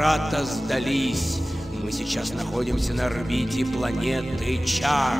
директората сдались. Мы сейчас находимся на орбите планеты Чар.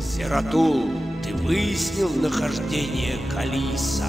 Сератул, ты выяснил нахождение Калиса?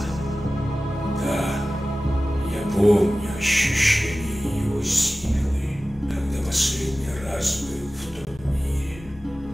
Да, я помню ощущение его силы, когда последний раз был в том мире.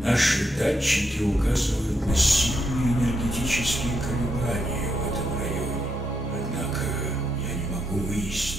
Наши датчики указывают на сильные энергетические колебания в этом районе. Однако я не могу выяснить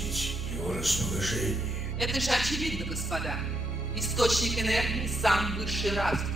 расположение. Это же очевидно, господа. Источник энергии – сам высший разум.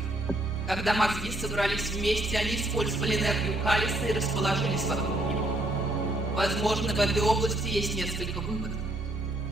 Когда мозги собрались вместе, они использовали энергию Калиса и расположились вокруг него. Возможно, в этой области есть несколько выводов.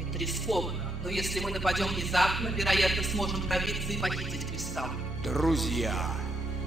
Это рискованно, но если мы нападем внезапно, вероятно, сможем пробиться и похитить кристалл. Друзья,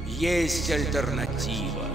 есть альтернатива.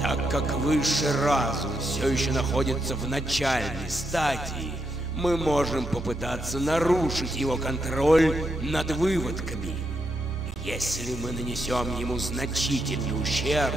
Так как высший разум все еще находится в начальной стадии, мы можем попытаться нарушить его контроль над выводками. Если мы нанесем ему значительный ущерб,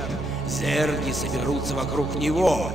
зерги соберутся вокруг него,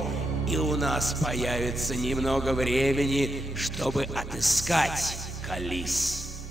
и у нас появится немного времени, чтобы отыскать Калис.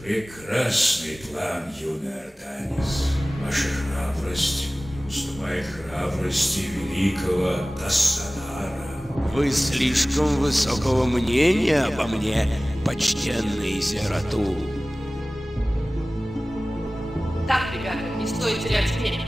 Прекрасный план, юный Артанис. Ваша храбрость уступает храбрости великого Тассадара. Вы слишком высокого мнения обо мне, почтенный Зератул. Так, ребята, не стоит терять время.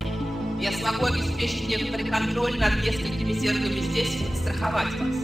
Я смогу обеспечить некоторый контроль над несколькими зергами здесь и страховать вас.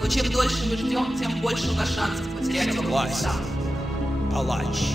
Но чем дольше мы ждем, тем больше у нас шансов потерять сам. Палач,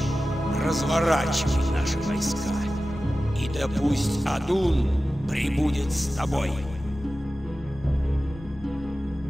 разворачивай наши войска. И да пусть Адун прибудет с тобой.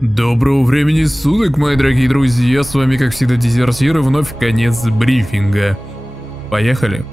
Доброго времени суток, мои дорогие друзья, с вами как всегда Дезертир и вновь конец брифинга. Поехали.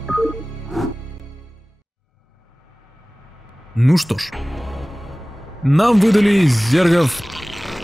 Ну что ж. Нам выдали зергов,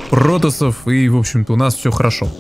протосов и, в общем-то, у нас все хорошо.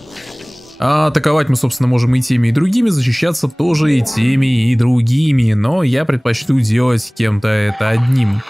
А атаковать мы, собственно, можем и теми, и другими, защищаться тоже и теми, и другими, но я предпочту делать кем-то это одним.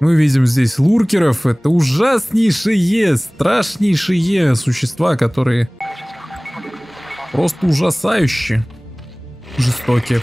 Мы видим здесь луркеров, это ужаснейшие, страшнейшие существа, которые просто ужасающие, жестокие.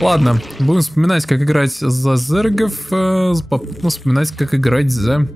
Ладно, будем вспоминать, как играть за зергов, э, попутно вспоминать, как играть за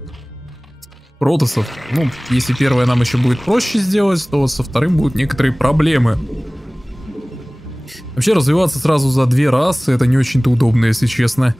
протосов. Ну, если первое нам еще будет проще сделать, то со вторым будут некоторые проблемы. Вообще развиваться сразу за две расы это не очень-то удобно, если честно.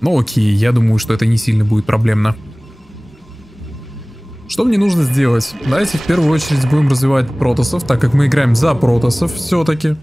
Но окей, я думаю, что это не сильно будет проблемно. Что мне нужно сделать? Давайте в первую очередь будем развивать протосов, так как мы играем за протосов все-таки.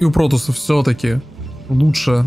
И у протосов все-таки лучше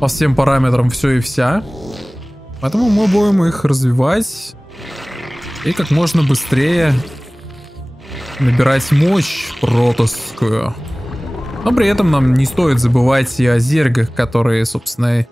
по всем параметрам все и вся. Поэтому мы будем их развивать и как можно быстрее набирать мощь протосскую. Но при этом нам не стоит забывать и о зергах, которые, собственно,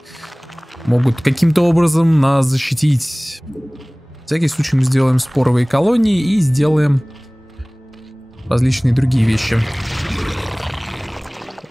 могут каким-то образом нас защитить. В всякий случай мы сделаем споровые колонии и сделаем различные другие вещи.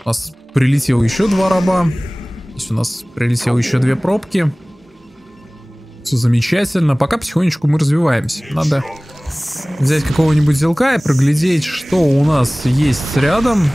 У нас прилетело еще два раба. Здесь у нас прилетело еще две пробки. Все замечательно. Пока потихонечку мы развиваемся. Надо взять какого-нибудь зелка и проглядеть, что у нас есть рядом.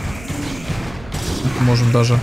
Можем даже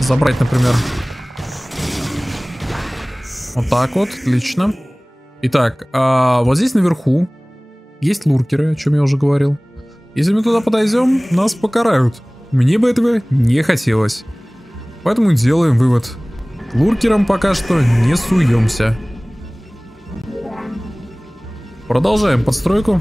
забрать, например. Вот так вот, отлично. Итак, а вот здесь наверху есть луркеры, о чем я уже говорил. Если мы туда подойдем, нас покарают. Мне бы этого не хотелось. Поэтому делаем вывод. Луркерам пока что не суемся. Продолжаем подстройку.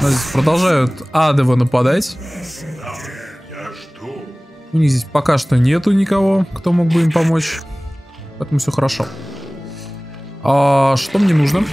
Нас здесь продолжают адово нападать. У них здесь пока что нету никого, кто мог бы им помочь. Поэтому все хорошо. А что мне нужно?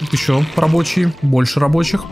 Тут еще рабочие, больше рабочих.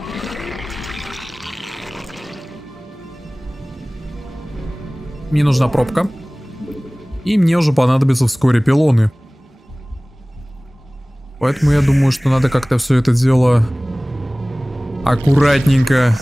Мне нужна пробка. И мне уже понадобятся вскоре пилоны. Поэтому я думаю, что надо как-то все это дело аккуратненько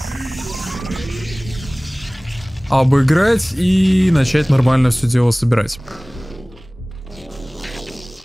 обыграть и начать нормально все дело собирать.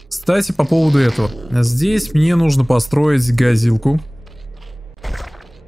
Кстати, по поводу этого. Здесь мне нужно построить газилку.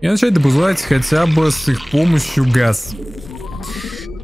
И начать добывать хотя бы с их помощью газ.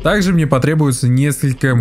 Также мне потребуется несколько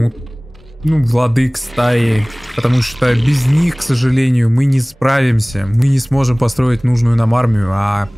ну, владык стаи, потому что без них, к сожалению, мы не справимся. Мы не сможем построить нужную нам армию, а,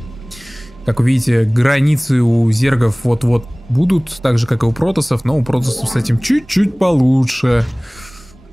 как вы видите, границы у зергов вот-вот будут, так же, как и у протосов, но у протосов с этим чуть-чуть получше.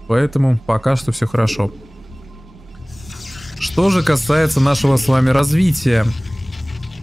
Поэтому пока что все хорошо. Что же касается нашего с вами развития.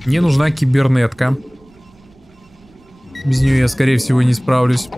Мне нужна кибернетка. Без нее я, скорее всего, не справлюсь.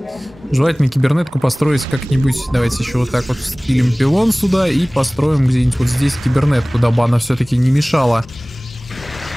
Желательно кибернетку построить как-нибудь. Давайте еще вот так вот встилим пилон сюда и построим где-нибудь вот здесь кибернетку, дабы она все-таки не мешала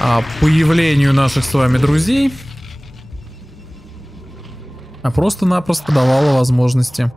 а, появлению наших с вами друзей. А просто-напросто давала возможности.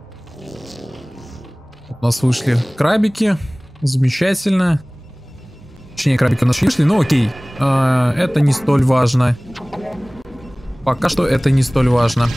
Вот у нас вышли крабики. Замечательно. Точнее, крабики у нас вышли, но окей. А, это не столь важно. Пока что это не столь важно.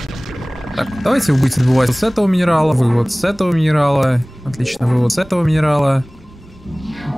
Так, давайте вы будете добывать с этого минерала, вы вот с этого минерала. Отлично, вы вот с этого минерала.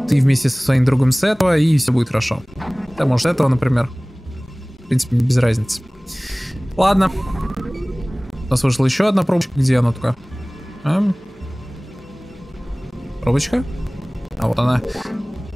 Ты вместе со своим другом с этого, и все будет хорошо. Да, может, этого, например. В принципе, без разницы. Ладно. У нас вышла еще одна пробочка. Где она только? А? Пробочка? А вот она.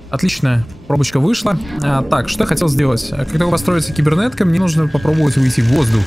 Отлично, пробочка вышла. А, так, что я хотел сделать? Когда построится кибернетка, мне нужно попробовать выйти в воздух.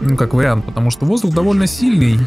Ну, как вариант, потому что воздух довольно сильный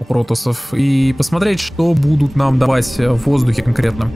у протосов. И посмотреть, что будут нам давать в воздухе конкретно.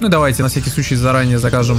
Ну, давайте на всякий случай заранее закажем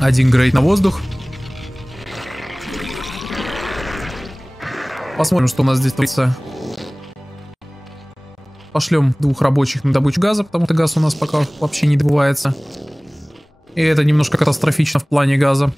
один грейд на воздух. Посмотрим, что у нас здесь творится. Пошлем двух рабочих на добычу газа, потому что газ у нас пока вообще не добывается. И это немножко катастрофично в плане газа.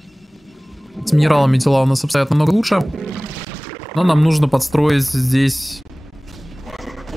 С минералами дела у нас обстоят намного лучше. Но нам нужно подстроить здесь...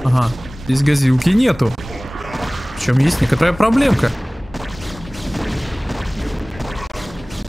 Ага, здесь газилки нету. Причем есть некоторая проблемка.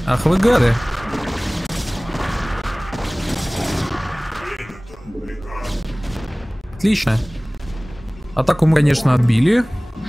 Ах вы гады. Отлично. Атаку мы, конечно, отбили,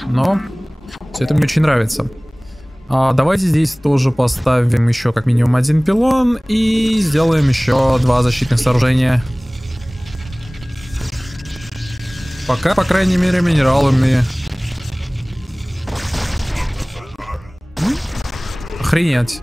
но все это мне очень нравится. А, давайте здесь тоже поставим еще как минимум один пилон и сделаем еще два защитных сооружения. Пока, по крайней мере, минералами. Охренеть.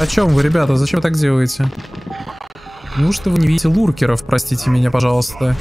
О чем вы, ребята? Зачем так делаете? Неужто вы не видите луркеров? Простите меня, пожалуйста.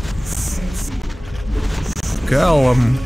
Калом.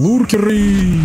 Луркеры!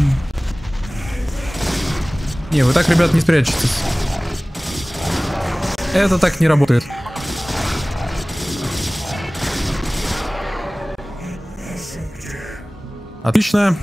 Не, вы так, ребят, не спрячетесь. Это так не работает. Отлично.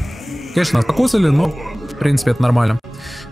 Конечно, нас покосали, но в принципе это нормально.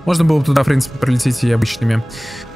Можно было бы туда, в принципе, прилететь и обычными.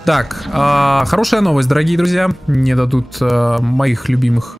Так, э, хорошая новость, дорогие друзья. Мне дадут э, моих любимых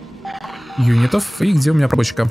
юнитов. И где у меня пробочка?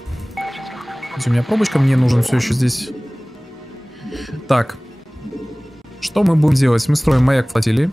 Где у меня пробочка? Мне нужен все еще здесь. Так. Что мы будем делать? Мы строим маяк флотилии.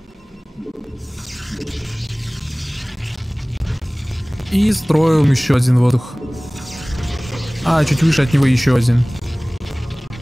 И строим еще один воздух. А, чуть выше от него еще один.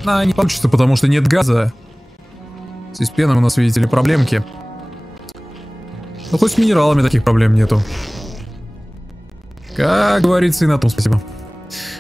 А, не получится, потому что нет газа. С пеной у нас, видите ли, проблемки. Ну, хоть с минералами таких проблем нету. Как говорится, и на том спасибо.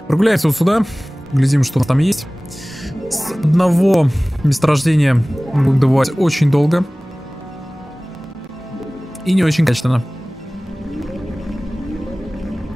Прогуляемся вот сюда. Глядим, что там есть. С одного месторождения будем добывать очень долго. И не очень качественно.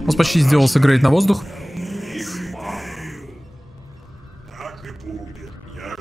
У нас почти сделался грейд на воздух.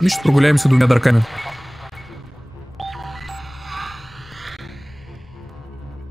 Мы сейчас прогуляемся двумя дарками.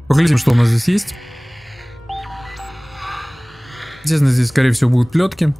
Поглядим, что у нас здесь есть. Естественно, здесь, скорее всего, будут плетки.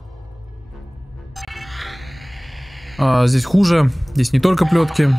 А, здесь хуже. Здесь не только плетки.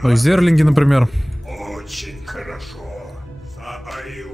Но и зерлинги, например. Очень хорошо.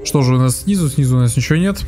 Что же у нас снизу? Снизу у нас ничего нет.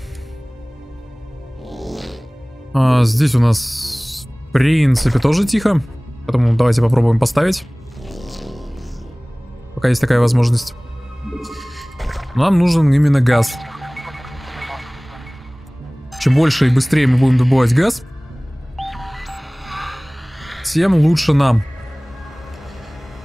А, здесь у нас, в принципе, тоже тихо. Поэтому давайте попробуем поставить. Пока есть такая возможность. Нам нужен именно газ. Чем больше и быстрее мы будем добывать газ, тем лучше нам.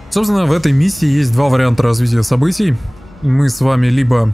Собственно, в этой миссии есть два варианта развития событий. Мы с вами либо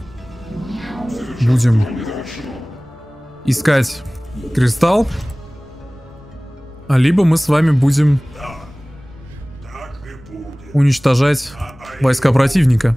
будем искать кристалл, а либо мы с вами будем уничтожать войска противника.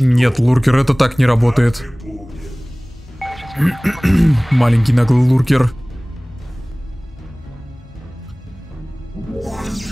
Нет, луркер, это так не работает. Маленький наглый луркер.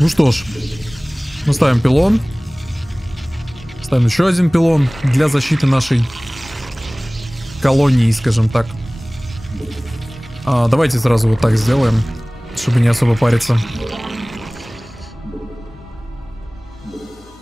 Ну что ж, мы ставим пилон. Ставим еще один пилон для защиты нашей колонии, скажем так. А, давайте сразу вот так сделаем, чтобы не особо париться.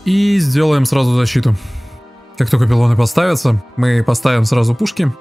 И сделаем сразу защиту. Как только пилоны поставятся, мы поставим сразу пушки.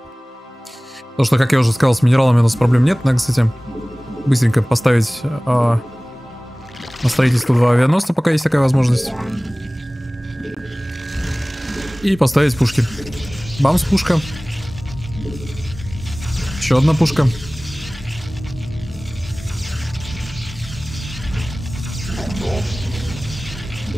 Потому что, как я уже сказал, с минералами у нас проблем нет. Надо, кстати, быстренько поставить а, на строительство два авианосца, пока есть такая возможность. И поставить пушки. Бамс, пушка. Еще одна пушка.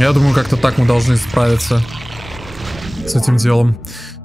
Я думаю, как-то так мы должны справиться с этим делом.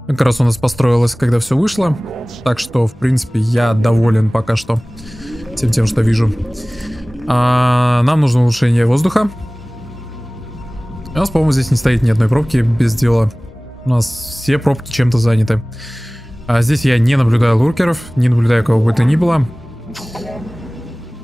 Как раз у нас построилось, когда все вышло. Так что, в принципе, я доволен пока что тем, тем что вижу. А, нам нужно улучшение воздуха. У нас, по-моему, здесь не стоит ни одной пробки без дела. У нас все пробки чем-то заняты. А здесь я не наблюдаю луркеров, не наблюдаю кого бы то ни было.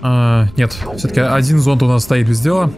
А, нет, все-таки один зонд у нас стоит без дела.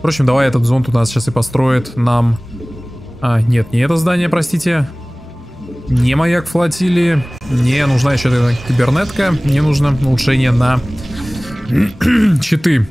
Впрочем, давай этот зонд у нас сейчас и построит нам... А, нет, не это здание, простите. Не маяк флотилии. Не нужна еще эта кибернетка. Не нужно улучшение на читы.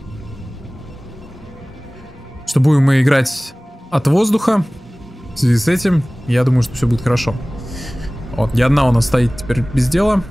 Что будем мы играть от воздуха. В связи с этим, я думаю, что все будет хорошо. Вот, ни одна у нас стоит теперь без дела.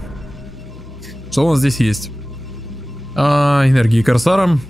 Что у нас здесь есть? А, энергии корсаром.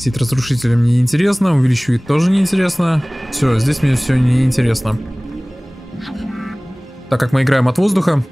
Сеть разрушителя мне не интересно, увеличивает тоже не интересно. Все, здесь мне все не интересно. Так как мы играем от воздуха,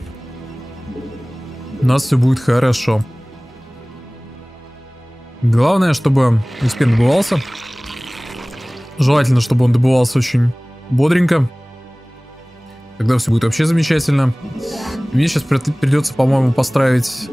у нас все будет хорошо. Главное, чтобы успех добывался. Желательно, чтобы он добывался очень бодренько. Тогда все будет вообще замечательно. Мне сейчас придется, по-моему, поставить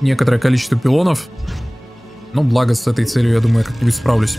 некоторое количество пилонов. Но благо с этой целью, я думаю, как-нибудь справлюсь.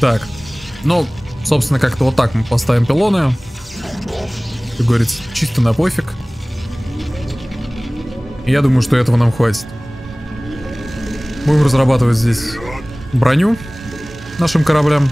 Так, ну, собственно, как-то вот так мы поставим пилоны. Как говорится, чисто на пофиг. Я думаю, что этого нам хватит. Будем разрабатывать здесь броню нашим кораблям.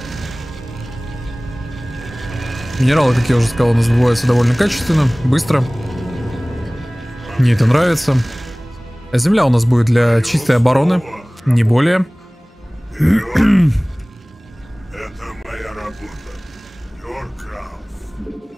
Минералы, как я уже сказал, у нас добываются довольно качественно, быстро. Мне это нравится. А земля у нас будет для чистой обороны, не более.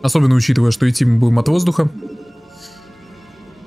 Особенно учитывая, что идти мы будем от воздуха.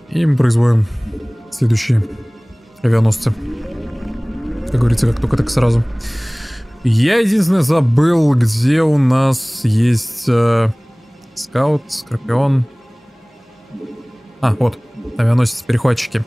И мы производим следующие авианосцы. Как говорится, как только так сразу. Я единственное забыл, где у нас есть э, скаут, скорпион. А, вот, авианосец-перехватчики.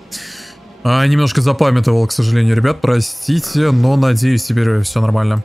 А, немножко запамятовал, к сожалению, ребят, простите, но надеюсь, теперь все нормально.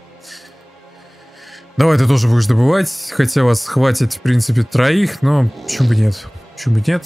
Давай ты тоже будешь добывать, хотя вас хватит, в принципе, троих, но почему бы нет? Почему бы нет?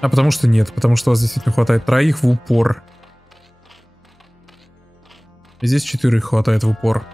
А потому что нет, потому что у вас действительно хватает троих в упор. Здесь четырех хватает в упор.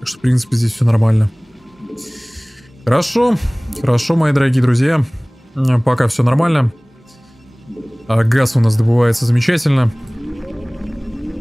Так что, в принципе, здесь все нормально. Хорошо, хорошо, мои дорогие друзья. Пока все нормально. А газ у нас добывается замечательно.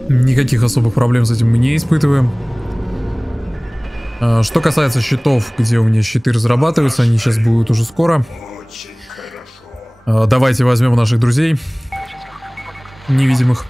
Никаких особых проблем с этим мы не испытываем. А, что касается щитов, где у меня щиты разрабатываются, они сейчас будут уже скоро. А, давайте возьмем наших друзей. Невидимых.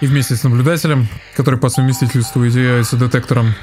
И вместе с наблюдателем, который по совместительству является детектором,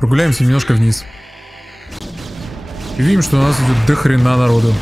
прогуляемся немножко вниз. И видим, что у нас идет до хрена народу.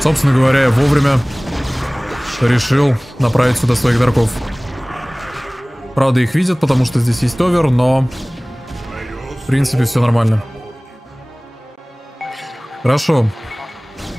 Собственно говоря, я вовремя решил направить сюда своих дарков. Правда, их видят, потому что здесь есть овер, но... В принципе, все нормально. Хорошо.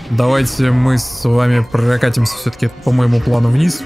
Давайте мы с вами прокатимся все-таки по моему плану вниз.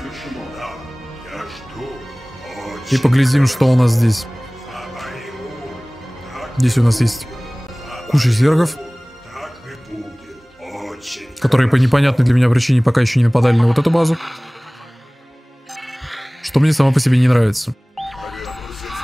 И поглядим, что у нас здесь. Здесь у нас есть куча зергов, которые по непонятной для меня причине пока еще не нападали на вот эту базу. Что мне само по себе не нравится.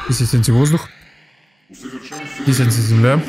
Здесь есть антивоздух. Здесь антиземля.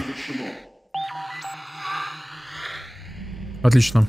Отлично.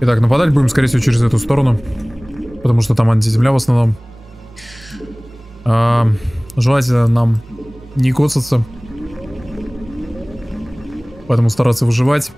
Итак, нападать будем, скорее всего, через эту сторону. Потому что там антиземля в основном. А, желательно нам не коцаться. Поэтому стараться выживать.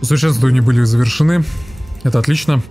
Усовершенствования были завершены. Это отлично.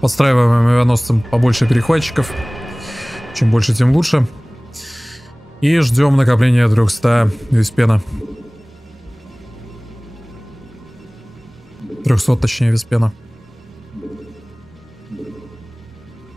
Подстраиваем авианосцам побольше перехватчиков. Чем больше, тем лучше. И ждем накопления 300 виспена. 300, точнее, виспена.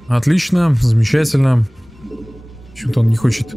Отлично, замечательно. Почему-то он не хочет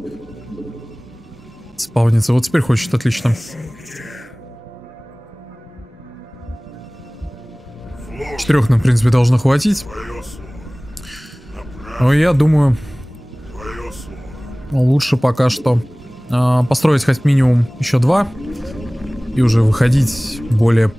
спавниться. Вот теперь хочет, отлично. Четырех нам, в принципе, должно хватить. Но я думаю, лучше пока что э, построить хоть минимум еще два. И уже выходить более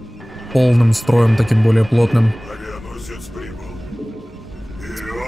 полным строем, таким более плотным.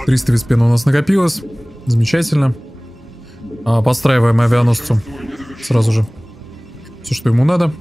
300 виспена у нас накопилось. Замечательно. А, подстраиваем авианосцу сразу же. Все, что ему надо.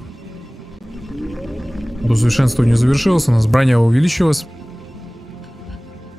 До совершенствования завершилось. У нас броня увеличилась.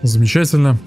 Замечательно.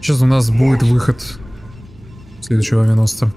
Сейчас у нас будет выход следующего авианосца.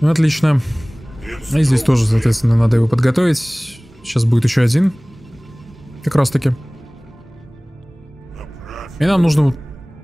Отлично. И здесь тоже, соответственно, надо его подготовить. Сейчас будет еще один. Как раз таки. И нам нужно...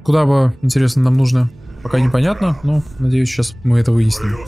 Куда бы, интересно, нам нужно? Пока непонятно, но, надеюсь, сейчас мы это выясним.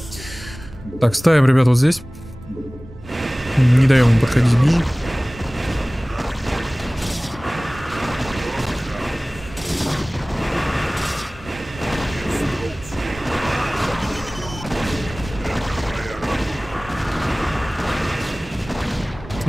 Так, ставим ребят вот здесь. Не даем им подходить ближе.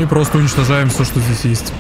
И просто уничтожаем все, что здесь есть.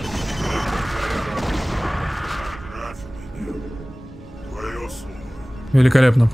Великолепно.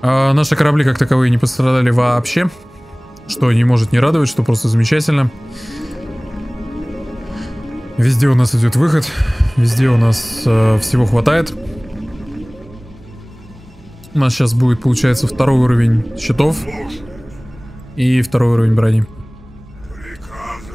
А наши корабли как таковые не пострадали вообще. Что не может не радовать, что просто замечательно. Везде у нас идет выход. Везде у нас э, всего хватает. У нас сейчас будет, получается, второй уровень щитов. И второй уровень брони.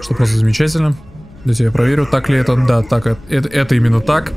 Что просто замечательно. Давайте я проверю, так ли это. Да, так, это, это именно так.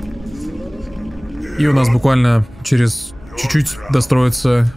И у нас буквально через чуть-чуть достроится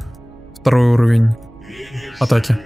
второй уровень атаки.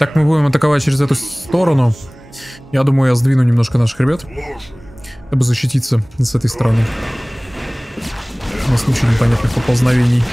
Так мы будем атаковать через эту сторону. Я думаю, я сдвину немножко наших ребят, чтобы защититься с этой стороны. На случай непонятных поползновений.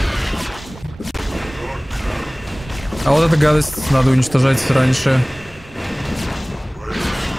А вот эта гадость надо уничтожать раньше.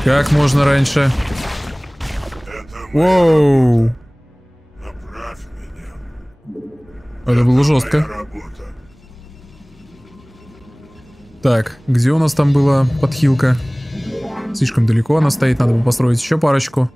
Как можно раньше? Воу! Это было жестко. Так, где у нас там была подхилка? Слишком далеко она стоит, надо бы построить еще парочку.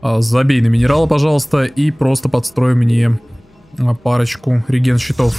А, забей на минерала, пожалуйста, и просто подстрой мне а, парочку реген щитов.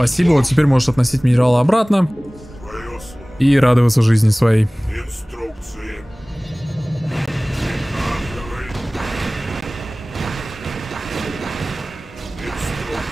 Спасибо, вот теперь можешь относить минералы обратно и радоваться жизни своей.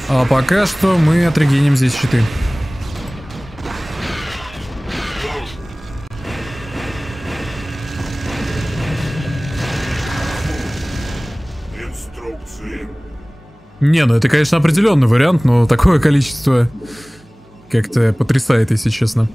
А пока что мы отрегеним здесь щиты. Не, ну это, конечно, определенный вариант, но такое количество как-то потрясает, если честно.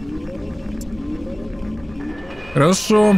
Хорошо.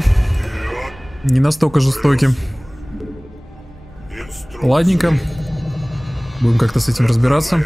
Не настолько жестокий. Ладненько. Будем как-то с этим разбираться.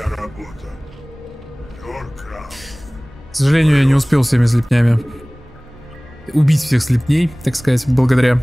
К сожалению, я не успел всеми слепнями убить всех слепней, так сказать, благодаря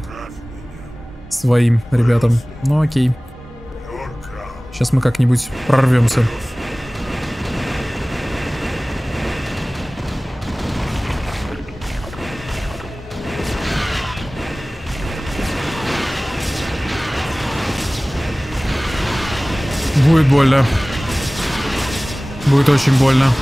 своим ребятам. Ну окей. Сейчас мы как-нибудь прорвемся. Будет больно. Будет очень больно.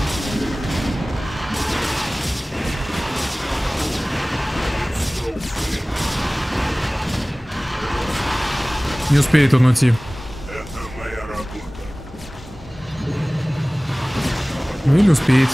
Не успеет он уйти. Ну или успеет.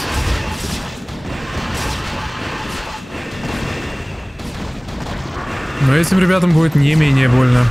Но этим ребятам будет не менее больно.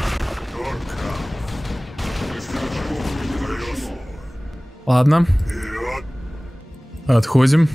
Ладно. Отходим.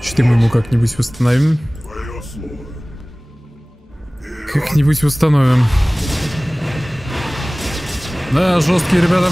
Что мы ему как-нибудь восстановим. Как-нибудь восстановим. Да, жесткие ребята.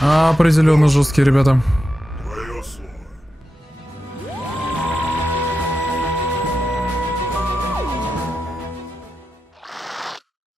Определенно жесткие ребята.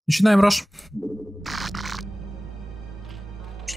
Начинаем раш.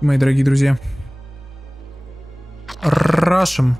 Мои дорогие друзья. Рашим.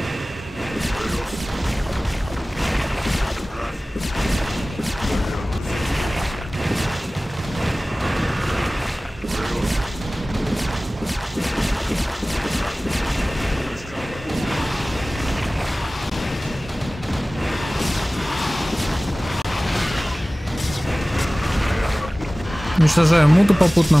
Уничтожаем муту попутно.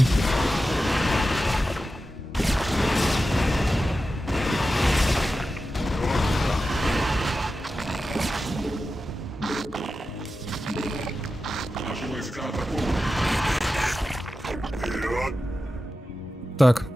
Так.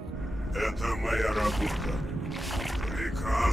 Это моя работа.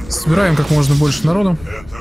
Собираем как можно больше народу. Это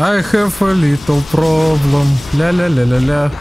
I have a little problem. Ля-ля-ля-ля-ля.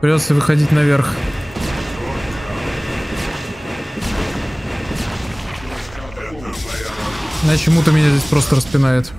Придется выходить наверх. Иначе мута меня здесь просто распинает.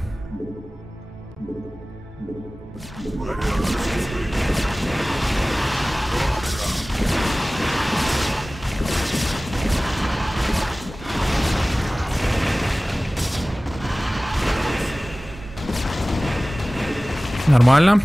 Нормально.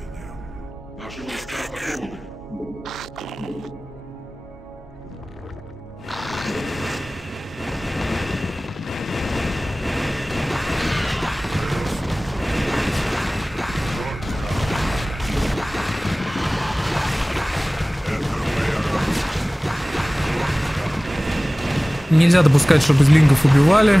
Нельзя допускать, чтобы злингов убивали.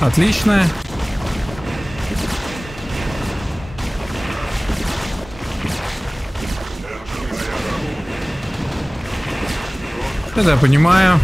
Отлично. Это я понимаю.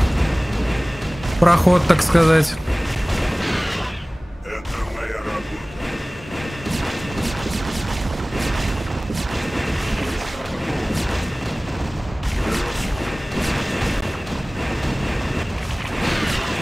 Проход, так сказать.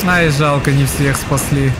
Ай, жалко, не всех спасли.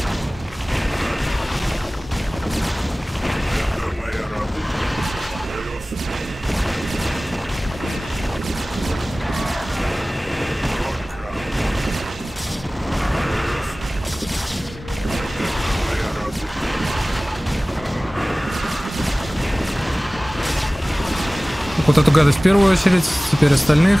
Вот эту гадость в первую очередь, теперь остальных.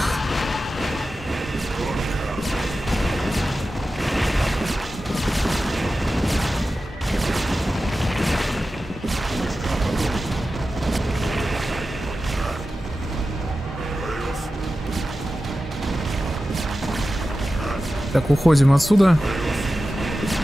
Так, уходим отсюда.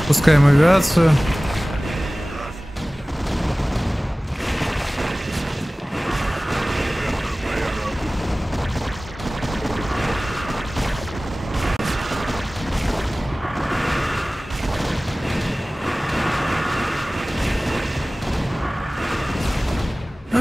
Пускаем авиацию.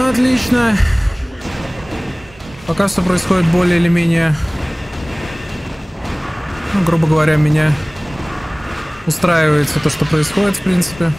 Отлично. Пока все происходит более или менее... Ну, грубо говоря, меня устраивает все то, что происходит, в принципе.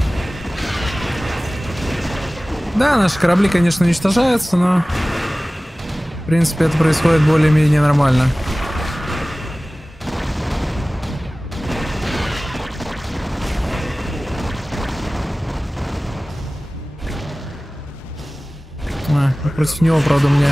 Да, наши корабли, конечно, уничтожаются, но... В принципе, это происходит более-менее нормально. Против него, правда, мне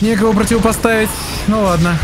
некого противопоставить. Ну ладно.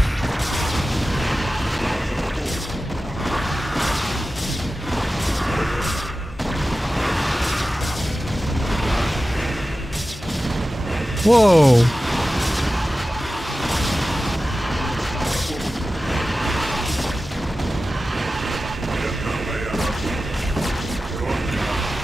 Воу.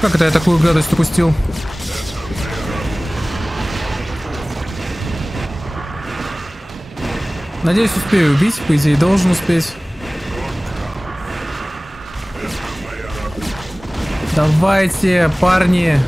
Как это я такую гадость упустил? Надеюсь, успею убить. По идее, должен успеть. Давайте, парни.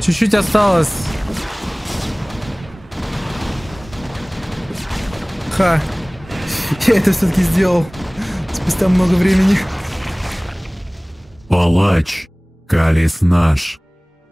Чуть-чуть осталось. Ха. Я это все-таки сделал. Спустя много времени. Палач, Калис наш.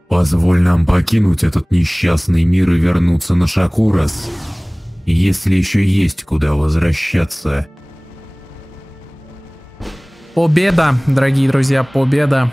Позволь нам покинуть этот несчастный мир и вернуться на Шакурас. Если еще есть куда возвращаться. Победа, дорогие друзья, победа.